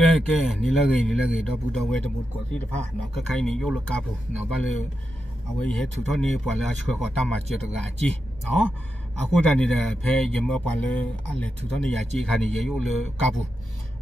ကဲကဲနီလာကေနီလာကေတော့ဘူးတော့ဝဲတမှုကိုစီတဖာနော်ခခိုင်းနေရုပ်လကဖို့နော်ဘာလဲအဝေးဟဲထူထော်နေပွာလာချွေကတမချတကအကြီးနော်အခုတနေတဲ့ဖဲရမပွာလဲအလဲထူထော်နေရကြီးခါနေရရုပ်လကဖို့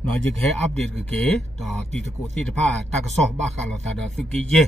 နော်ဒီခဲ update ကေတော့တီတကိုစီတဖာတကဆော့ဘာခါလောတာတော့စုကီယေ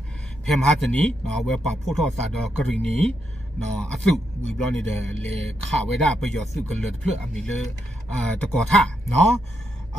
ဖဲမဟာတနီနော်ဝဲပါဖို့တော့စာတော့ဂရီနီနော်အစုဝီဘလော့နေတဲ့လေခဝဲတာပယောစုကလတ်ဖလအမီလေအာတကောထနော်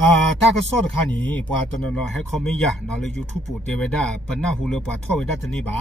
အာတာကစောတခါနီပွာတနနဟဲခေါမင်းရနော်လေ YouTube ပိုတေဝဒပနဟူလပွာထောဝဒတနေပါ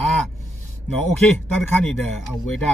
နော်โอเคတာတခါနီတဲ့အဝေဒ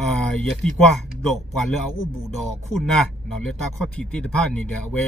အာယတိကွာတော့ပွာလေအုပ်ဘူးတော့ခုနာနော်လေတာခော့တီတေတဖာနေတဲ့အဝဲ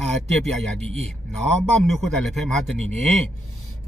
အာတေပြရာဒီနော်ဘာမနုခုတလည်းဖဲမဟာတနီနေ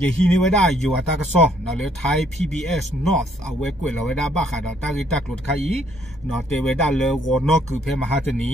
ယဟီနေဝဒယောအတာကဆောနော်လေ Thai PBS North အဝဲကွယ်လဝဒဘာခါတော့တာဂီတက်လို့တခါဤနော်တေဝဒလေဝနောကူဖဲမဟာတနီ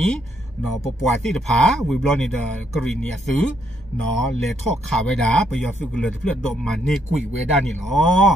နော်ပပွားတိတဖာဝီဘလော့နေတဲ့ကရီနီယဆူနော်လေထော့ခါဝဲတာပယောစုကလတဖလက်တော့မနေကွေဝဲတာနီလော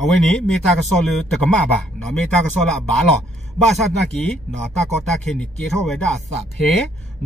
အဝဲနေမေတာကဆောလတကမပါနော်မေတာကဆောလာဘာလောဘာသတ်နာကီနော်တာကောတာခေနီကေထောဝဲတာစဖဲ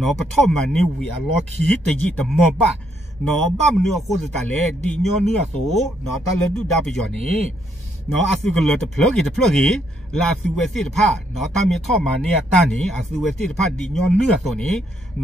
နော်ပထော့မနေဝီအလော်ခီတကြီးတမောပါနော်ဘာမနုအခုစတလေဒီညောနုရဆိုနော်တလဒုဒါပယောနေ နော်အစုကလတဖလကီတဖလကီလာစုဝဲစစ်တဖနော်တမင်ထော့မာနေရတန်နေအစုဝဲစစ်တဖဒီညောနုရဆိုနေ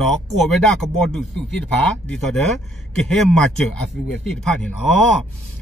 နော်ကိုဝဲဒါကဘောဒုစုစစ်တဖဒီဆိုတဲ့ကေဟမချအစုဝဲစစ်တဖနေနော်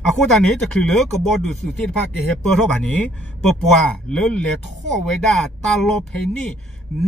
အခုတနေ့တခလလကဘောဒုစုစစ်တဖကေဟပေါ်တော့ပါနေပပွားလဲလေထော့ဝဲဒါတာလောဖေနီ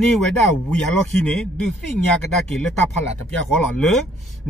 နေဝဒဝီရလော်ခီနေဒုစိညာကဒကေလက်တဖလာတပြခေါ်လာလေ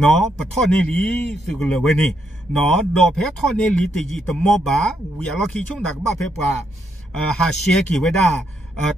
နော်ပထော့နေလီစုကလဝဲနေနော်ဒေါ်ဖဲထော့နေလီတေကြီးတမောပါဝီရလော်ခီချုံဒါကဘဖဲပွာဟာရှဲကီဝဒ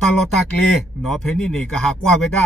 တာလောတာကလေနော်ဖဲနေနေကဟာကွာဝဒ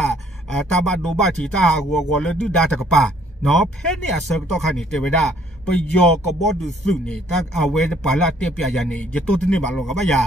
တာဘဒိုဘတီတာဟာကိုကိုလေဒုဒါတကပါနော်ဖဲနေအစကတော့ခါနေတေဝဒပယောကဘောဒုစုနေတအဝဲပါလာတက်ပြရနေရတိုတနေပါလောကဘာယာ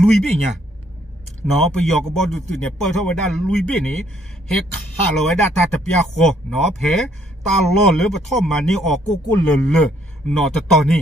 လူိပညာ နော်ပယောကဘောဒုစုနေပေါ်ထဝဒလူိပနေဟေခါလောဝဒတာတပြခေါနော်ဖဲတာလောလေပထောမနီအောကိုကိုလလနော်တတော်နေ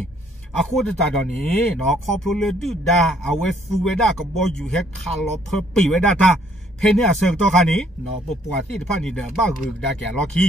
အခုတတာတော့နေနော်ခေါပလိုလေဒူဒါအဝဲဖူဝဲဒါကဘောယူဟက်ခါလောဖပီဝဲဒါတာဖဲနေအစတော့ခါနေနော်ပပွားတိတဖာနေတဲ့ဘာဂူဒါကလော်ခီ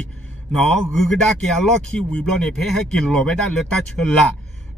နော်ဂူဂဒါကလော်ခီဝီဘလနေဖဲဟက်ကီလောဝဲဒါလေတချလာ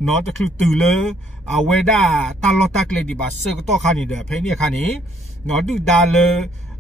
နော်တခုတူလေအဝဲဒါတာလော်တက်လေဒီပါစတော့ခါနေတဲ့ဖဲနေခါနေနော်ဒူဒါလေ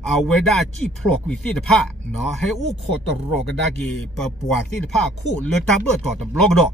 အဝဲဒါကြည့်ဖလော့ကွီတိတဖာနော်ဟဲဥခေါ်တော့ကဒါကီပပွားတိတဖာခုလေတဘတ်တော့ဘလော့တော့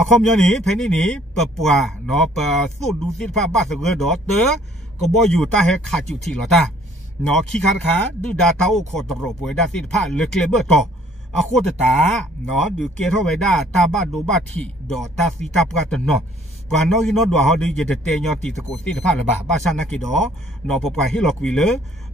အခုမျောနေဖဲနေနေပပွားနော်ပသုဒူစစ်ဖာဘတ်ရတော့တကဘောယူတာဟဲခါကျူတီလာတာနော်ခိခါခါဒူဒါတာအိုခေါ်တော့ပွဲဒါစစ်ဖာလေကလေဘတော့အ อโคตตาเนาะดูเกทอไว้ดาตาบะโดบะทิดอตาสีตาปะตะเนาะกว่านอยินอดวาเฮาดิเจเตยอติตะโกสิตะพะละบะบาชานะกิดอนอปปะฮิลอกวีเล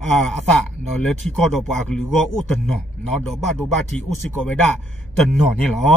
อ่าอะสะเนาะเลทิกอดอปะกลูกออุตะเนาะเนาะดอบะโดบะทิอุสิกอไว้ดาตะเนาะนี่หรอ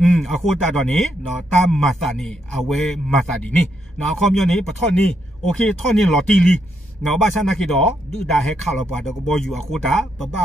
อืมอโคตตาดอนี่เนาะตามาสะนี่อเวมาสะดีนี่เนาะข้อมยอนี่ปะท่อนี่โอเคท่อนี่หลอตีลีနော်ဘာဆန်နခိတော့ဒူဒါဟဲခါလောပွားတော့ဘောယူအခုတာပပ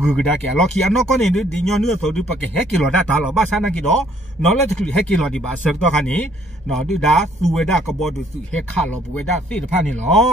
ဂူဂဒါကေလော်ကီအနော်ကနေဒီညောနုဆိုဒီပကေဟဲကီလော်ဒါတာလောဘာဆန်နခိတော့နော်လက်တကလီဟဲကီလော်ဒီဘာဆက်တော့ခါနေနော်ဒူဒါသူဝဲဒါကဘောဒူစုဟဲခါလောပွေဒါစိတဖာနေလော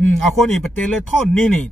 อืมအခုနေပတဲလေထော့နေနေ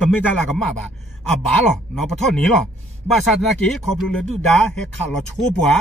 တမေတာလာကမပါအဘာလောနော်ပထော့နေလောဘာသာတနာကေခေါပလူလဒူဒါဟက်ခါလချိုးပွား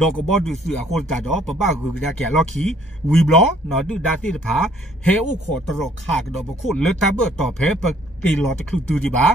ဒေါကဘောဒူဆူအခုတာတော့ပပဂူကကလော်ခီဝီဘလောနော်ဒူဒါတိတဖာဟဲဥခေါ်တရခါကတော့ဘခုလက်တဘတော့ဖဲပကီလော်တခုတူဒီပါ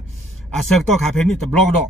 အဆက်တော့ခါဖဲနိတဘလော့တော့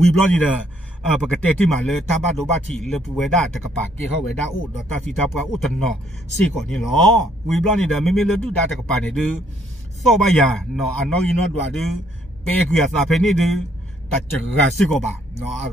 ဝီဘလော့နေတဲ့အပကတဲ့တိမလေတဘဒိုဘတီလေပူဝဲဒါတကပါကေဟဝဲဒါအိုဒတာစီတာပွားဥတနောစီကောနီလောဝီဘလော့နေတဲ့မမေလေဒူဒါတကပါနေဒူစောဘယာနော်အနော်ယီနော်ဒွာဒူပေကွာစာဖဲနေဒူတချဂါစီကိုပါနော်အ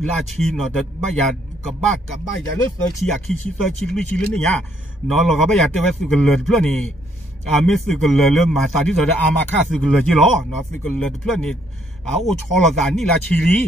ဂါလာချီနော်တဘယာကဘကဘယာလေဆချီအခီချီဆချီလူချီလနေရနော်လောကဘယာတေဝစုကလပလနေအမစ်စုကလလမာစာဒီဆိုတဲ့အမခစုကလကြီးလောနော်စုကလပလနေအအိုချောလာဇာနီလာချီလီ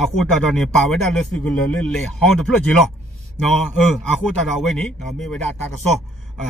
အခုတတော်နေပါဝဲတာလေစုကလလေလေဟောင်းတပလကြီးလောနော်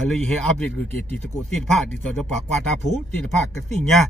เลยเฮอัปเดตกูเกติสกุสินผ้าดิสอดปากกวาตาผูสินผ้ากสิญา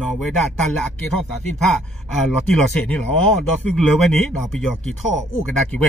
นอเวดาตันละเกทอสาสินผ้าอ่าลอตีลอเสนี่หรอดอซึกเลวันนี้นอปิยอกีท่ออู้กระดากีเว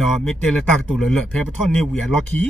นอเมเตลตักตุเลเลเพปทอนเนวียลอคี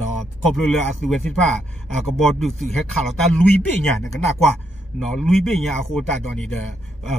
นอคอบเลเลอสุเวสินผ้าอ่ากบอดูสือเฮคาลอตาลุยเปียญานะกันน่ากว่า နော်လူပိညာဟိုတာတော်နေတဲ့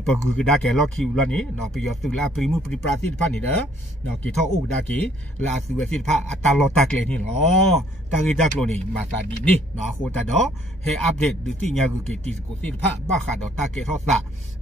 ပကူကဒါကဲလော်ကီလနီနော်ပြီးရသူလာပရီမူပရီပရာစီဖာနေတဲ့နော်ကီထောအုတ်ဒါကီလာစုဝစီဖာအတလောတာကလေနီလောတာဂီတာကလိုနီမာတာဒီနီနော်ဟိုတာတော့ဟဲ update ဒီတိညာကူကီတီကိုစီဖာဘာခါတော့တာကဲထောစာ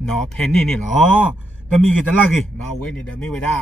နော်ဖဲနီနီလောတမီကတလာကီနော်ဝဲနေတဲ့မိဝဲတာ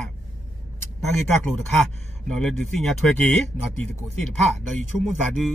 တာဂီတာကလိုတခါ နော်လေဒီစညာထွဲကေနော်တီကိုစီတဖာဒါယူချုံမဇာဒူ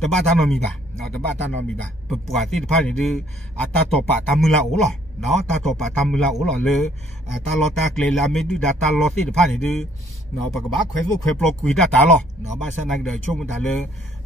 တပတ်တနော်မီပါနော်တပတ်တနော်မီပါပပွာစီတဖာနေဒီအတာတော့ပါတမူလာအိုလော နော်တာတော့ပါတမူလာအိုလောလေတာလောတာကလေလာမေဒူဒါတာလောစီတဖာနေဒီနော်ပကဘာခွဲဖို့ခွဲပလကွီဒါတာလောနော်ဘာစနက်ဒချုံမဒါလေ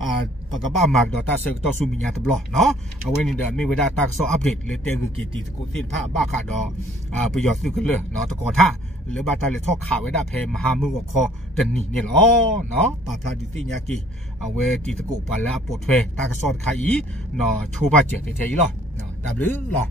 အာပကဘာမက်တော့တာဆက်တော့ဆူမီညာတဘလောနော်အဝဲနေတဲ့မိဝဒါတာဆော့ update လေတဲကူကီတီကိုစီတဖာဘာခါတော့အာပယောစုကလေနော်တကောထားလေဘာတာလေထောက်ခါဝဲတာဖဲမဟာမှုကိုခေါ်တနီနေလောနော်ပါဖလာဒီတိညာကီအဝဲတီတကုပါလာပိုထွဲတာကဆော့ခိုင်နော်ချိုးပါကျတဲ့တဲ့ကြီးလောနော် W လော